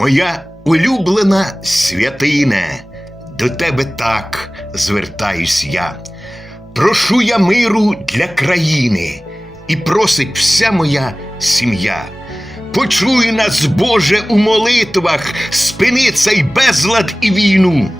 Моя улюблена святине, до тебе так звертаюсь я. Прошу я миру для країни, і просить вся моя сім'я. Почуй нас, Боже, у молитвах, спини цей безлад і війну.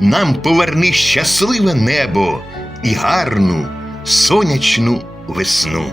Нам поверни щасливе небо і гарну сонячну весну.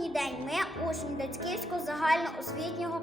Сьогоднішній день ми учні Дацьківського загальноосвітнього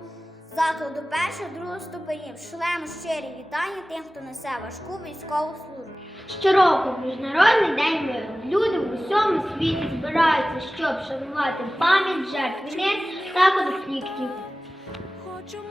закладу першого другого ступенів шлемо щирі вітання тим, хто несе важку військову службу. Щороку Міжнародний день миру люди в усьому світі збираються, щоб шанувати пам'ять жертв війни та конфліктів.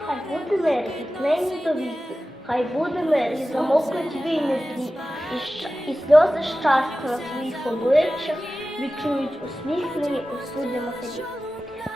Хай буде мир від до віку, хай буде мир і замовкнуть війни злі, і, і сльози щастя на своїх обличчях відчують усміхнені усюди матері.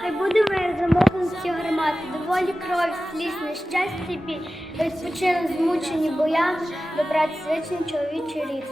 Хай буде замовкнуть ці гармати, доволі крові, сліз, нещастя біль, відпочинуть змучені боями, до праці звичний чоловічий рід.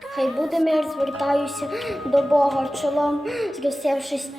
Хай буде мир, звертаюся до Бога чолом, зросившись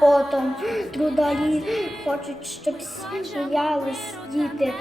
потом, трудалі, хочуть, щоб сміялись діти,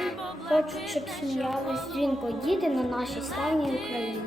хочуть, щоб сміялись дзвінко діти на нашій славній Україні.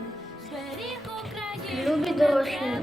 Любі дорослі,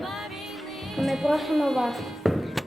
ми просимо вас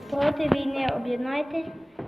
проти війни об'єднайтесь,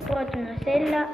проти насилля,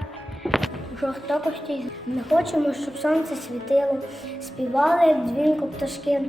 жорстокості. Ми хочемо, щоб сонце світило, співали дзвінко пташки,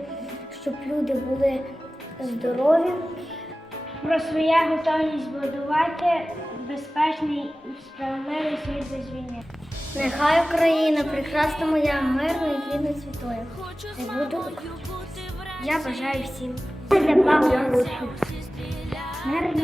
щоб люди були здорові. Про своє готовність будувати безпечний і справедливий світ без війни. Нехай Україна, прекрасна моя, мирна і гідна світою. Хай буде Україна. Я бажаю всім. Мирного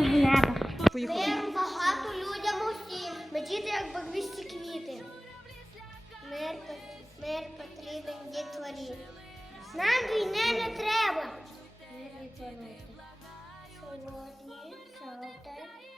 неба. Мир багато людям усім. Ми діти, як багвісті квіти. Мир, мир потрібен дітворі. Нам війни не треба. Мир відтворити. Сьогодні, завтра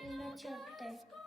і на чорти.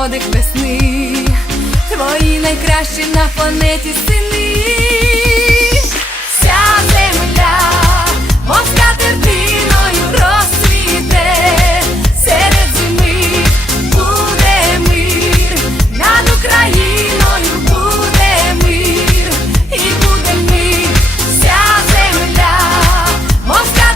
Подих весни. Твої найкращі на планеті сини. Вся земля,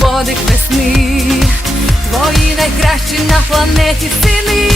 подих весни, твої найкращі на планеті сини.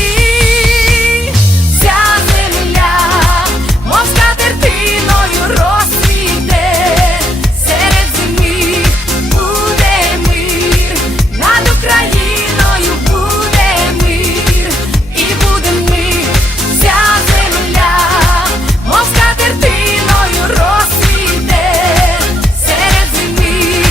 Вся земля, мов скатертиною розцвіте,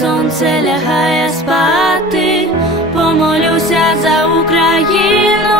сонце лягає спати, помолюся за Україну,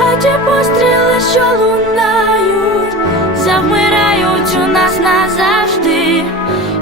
а ті постріли, що лунають, завмирають у нас назавжди,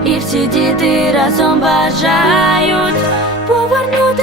і всі діти разом бажають повернути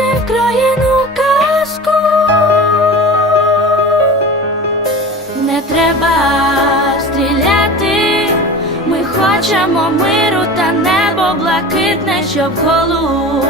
щоб голуб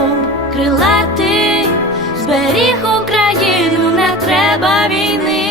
крилати, зберіг Україну, не треба війни.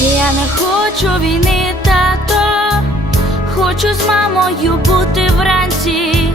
Я не хочу війни, хочу з мамою бути вранці.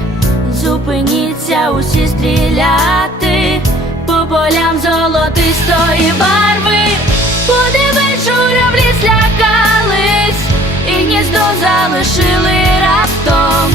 Зупиніться усі стріляти по полям золотистої барви. Подивись, журавлі злякались, і гніздо залишили раптом.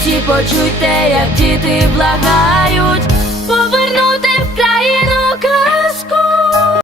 Всі почуйте, як діти благають.